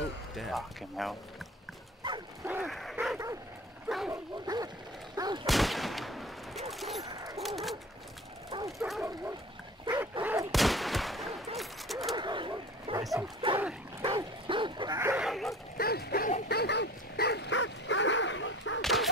Oh, damn. Fucking hell.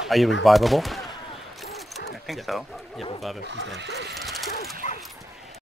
Are you revivable? I think Yeah. so. Yeah, revive him. He's dead.